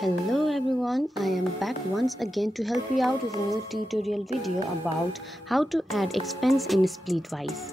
Hello everyone, I am back once again to help you out with a new tutorial video about how to add expense in Splitwise.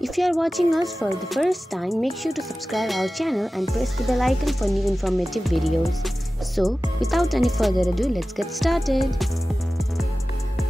If you are watching us for the first time, make sure to subscribe our channel and press the bell icon for new informative videos. So, without any further ado, let's get started.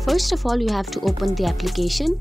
First of all, you have to open the application.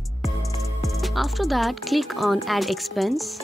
After that, click on add expense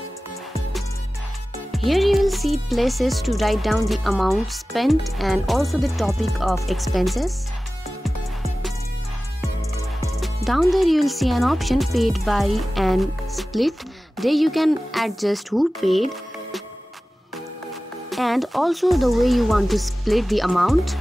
here you will see places to write down the amount spent and also the topic of expenses. Down there you will see an option paid by and split. There you can adjust who paid and also the way you want to split the amount.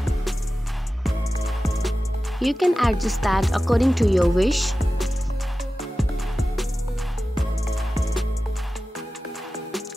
You can adjust that according to your wish.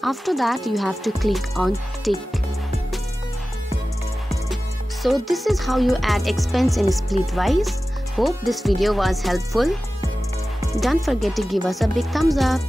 After that you have to click on tick. So this is how you add expense in Splitwise. Hope this video was helpful. Don't forget to give us a big thumbs up.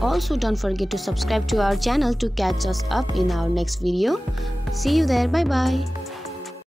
Also don't forget to subscribe to our channel to catch us up in our next video. See you there. Bye bye.